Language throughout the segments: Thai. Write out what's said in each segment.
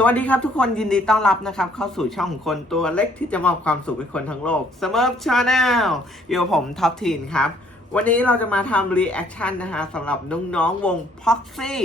สวัสดีครับทุกคนยินดีต้อนรับนะครับ เข้าสู่ช่องคนตัวเล็กที่จะมอบความสุขให้คนทั้งโลก s m u r f Channel อยู่ผมท็อปทีนครับ วันนี้เราจะมาทำรีแอคชั่นนะฮะสำหรับน้องๆวงพ็อกซี่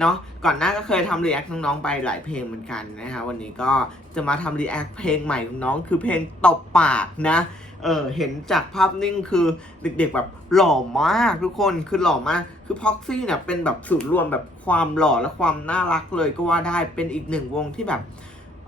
เนาะก่อนหน้าก็เคยทำรีแอคน้องๆไปหลายเพลงเหมือนกันนะฮะวันนี้ก็จะมาทำรีแอคเพลงใหม่ของน้องคือเพลงตบปากนะเออเห็นจากภาพนิ่งคือเด็กๆแบบหล่อมากทุกคนคือหล่อมากคือพ็อกซี่เนี่ยเป็นแบบสูตรรวมแบบความหล่อและความน่ารักเลยก็ว่าได้เป็นอีกหนึ่งวงที่แบบ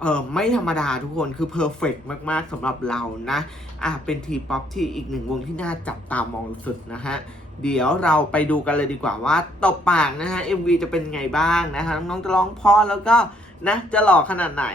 เออไม่ธรรมดาทุกคนคือเพอร์เฟกมาก ๆสำหรับเรานะอะเป็นทีป๊อปที่อีกหนึ่งวงที่น่าจับตามองสุดนะฮะ เดี๋ยวเราไปดูกันเลยดีกว่าว่าตบปากนะฮะ MV จะเป็นไงบ้างนะฮะน้องๆจะร้องเพอแล้วก็นะจะหล่อขนาดไหน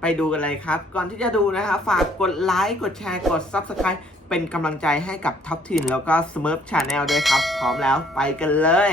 ไปดูกันเลยครับ ก่อนที่จะดูนะคะฝากกดไลค์กดแชร์กด Subscribe เป็นกำลังใจให้กับท็อปทินแล้วก็ Smurf Channel ด้วยครับ พร้อมแล้วไปกันเลย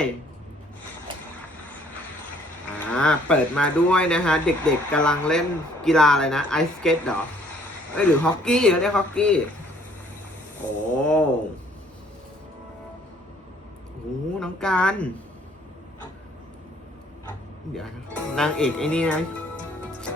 อ่า เปิดมาด้วยนะฮะ เด็กๆกำลังเล่นกีฬาอะไรนะไอสเกตเหรอ เอ้ยหรือฮอกกี้เขาเรียกฮอกกี้ โอ้โหน้องการ เดี๋ยวนะนางเอกไอ้นี่นะ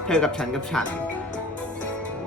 เธอกับฉันกับฉัน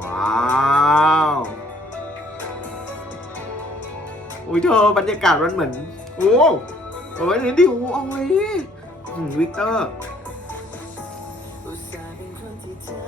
ว้าวอุ้ยเธอบรรยากาศมันเหมือน โอ้โอ้ยนี่ดิโอ้เอาไว้อืมวิกเตอร์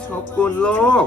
ชอบกุลโลก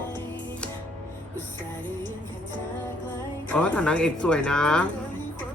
อ๋อแต่นางเอกสวยนะ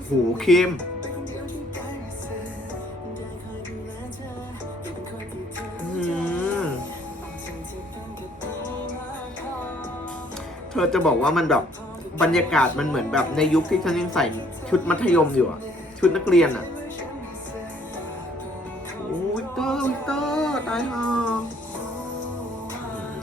โหคิมอืมเธอจะบอกว่ามันแบบบรรยากาศมันเหมือนแบบในยุคที่ฉันยังใส่ชุดมัธยมอยู่อะชุดนักเรียนอะโอ้วิกเตอร์วิกเตอร์ตายห่า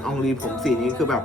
อองลีผมสีนี้คือแบบ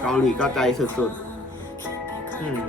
เกาหลีก็ใจสุดๆอืม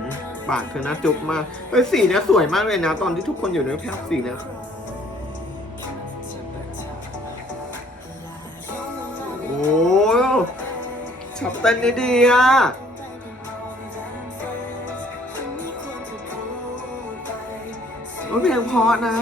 ปากคือน่าจุกมากเฮ้ยสีเนี้ยสวยมากเลยนะ ตอนที่ทุกคนอยู่ในภาพสีเนี้ยโอ้ชอบเต้นนี่ดีอะโอ้ยเพลงเพราะนะ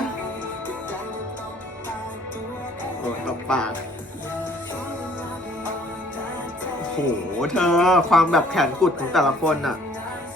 โอ้ตบปาก เธอความแบบแขนกุดของแต่ละคนอะ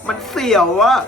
มันเสียวอะ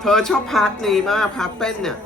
เธอชอบพาร์ทนี้มากพาร์ทเต้นเนี่ย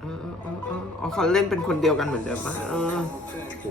เออเออเออเอออ๋อเขาเล่นเป็นคนเดียวกันเหมือนเดิมปะเออโห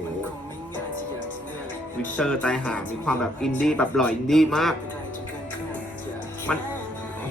วิกเตอร์ใจหามีความแบบอินดี้แบบหล่ออินดี้มาก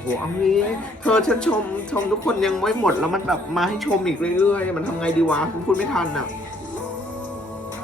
หเอางี้เธอฉันชมชมทุกคนยังไม่หมดแล้วมันแบบมาให้ชมอีกเรื่อยๆ มันทำไงดีวะฉันพูดไม่ทันอะ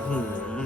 หืม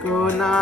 เกินอะ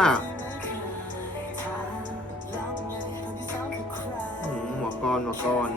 หืมหัวกรหัวกร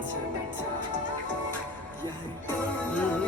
อืม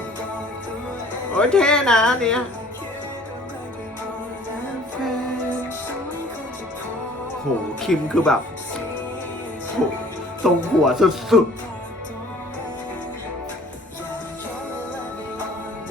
โอ้ยเท่นะอันเนี้ย หคิมคือแบบโหทรงหัวสุดๆ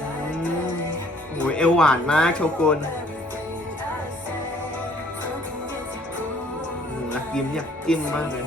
อืมโอ้ยเอวหวานมากโชกุนอืมรักยิ้มเนี่ยจิ้มมากเลย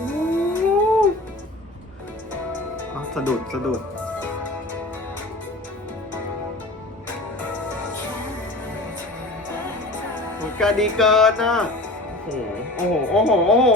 อ้อะสะดุดสะดุด กาดีเกินอะโอ้โห โอ้โห โอ้โห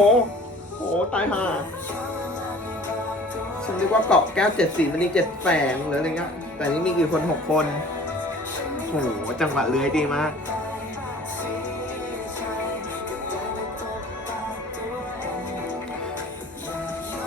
โอ้โห ตายห่า ฉันนึกว่าเกาะแก้วเจ็ดสีมันนี่เจ็ดแฝงหรืออะไรเงี้ย แต่นี่มีกี่คนหกคน โอ้โห จังหวะเลื้อยดีมาก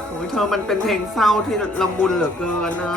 โอ้ยเธอมันเป็นเพลงเศร้าที่ละมุนเหลือเกินอะ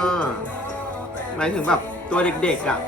หมายถึงแบบตัวเด็กๆอะ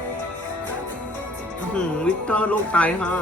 หือวิกเตอร์ลูกตายฮะ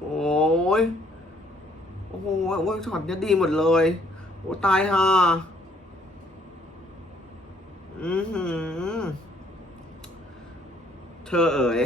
โอ้ย โอ้โหโอ้ยช็อตเนี้ยดีหมดเลย โอ้ตายฮะอือหือ เธอเอ๋ย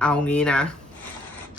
เอางี้นะ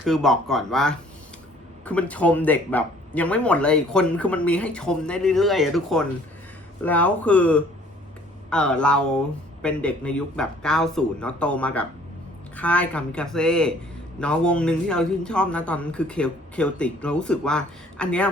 คือบอกก่อนว่า คือมันชมเด็กแบบ ยังไม่หมดเลยคนคือมันมีให้ชมได้เรื่อยๆอะทุกคน แล้วคือเออเราเป็นเด็กในยุคแบบ 90 เนาะโตมากับค่ายคามิกาเซ่เนาะวงหนึ่งที่เราชื่นชอบนะตอนนั้นคือเคลเคลติกเรารู้สึกว่า อันเนี้ย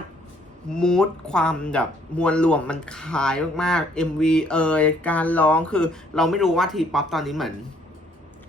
มูดความแบบมวลรวมมันคล้ายมากๆ MV เอยการร้องคือ เราไม่รู้ว่าทีป๊อปตอนนี้เหมือน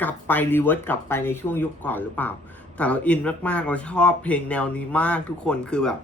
กลับไปรีเวิร์สกลับไปในช่วงยุคก่อนหรือเปล่า แต่เราอินมากๆ เราชอบเพลงแนวนี้มากทุกคนคือแบบ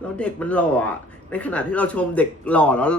แล้วเด็กมันหล่ออะในขณะที่เราชมเด็กหล่อแล้ว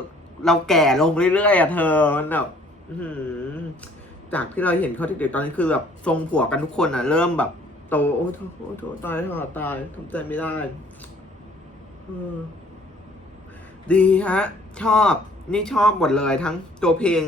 เราแก่ลงเรื่อยๆอะเธอมันแบบจากที่เราเห็นเขาเด็กๆตอนนี้คือแบบทรงผัวกันทุกคนอะเริ่มแบบโตโอ้โถโอ้โถตายห่าตายทำใจไม่ได้ดีฮะ ชอบนี่ชอบหมดเลยทั้งตัวเพลง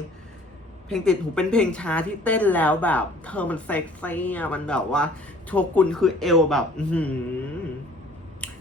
เพลงติดหูเป็นเพลงช้าที่เต้นแล้วแบบ เธอมันเซ็กซี่อะมันแบบว่า โชกุนคือเอวแบบ อื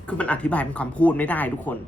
คือมันอธิบายเป็นคำพูดไม่ได้ทุกคน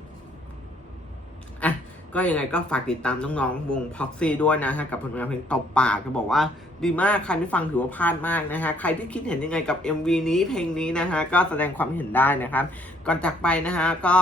อะก็ยังไงก็ฝากติดตามน้องๆวงพ็อกซี่ด้วยนะฮะ กับผลงานเพลงตบปากจะบอกว่า ดีมากใครไม่ฟังถือว่าพลาดมากนะฮะ ใครที่คิดเห็นยังไงกับ MV นี้เพลงนี้นะฮะ ก็แสดงความเห็นได้นะครับ ก่อนจากไปนะฮะก็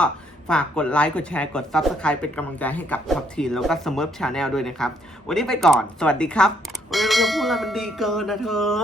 ฝากกดไลค์กดแชร์กด Subscribe เป็นกำลังใจให้กับท็อปทีนแล้วก็สมิร์ฟชาแนลด้วยนะครับ วันนี้ไปก่อน สวัสดีครับวันนี้เราจะพูดอะไรมันดีเกินนะเธอ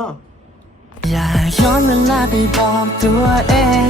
อย่าย้อนเวลาไปบอกตัวเอง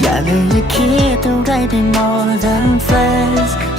อย่าเลยอย่าคิดอะไรไป more than friends